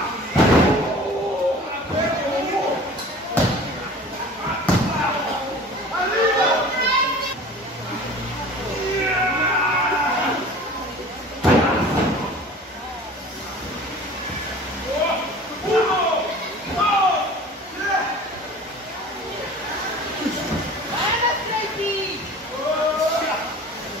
Wow.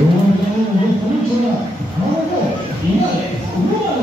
よーし、こん。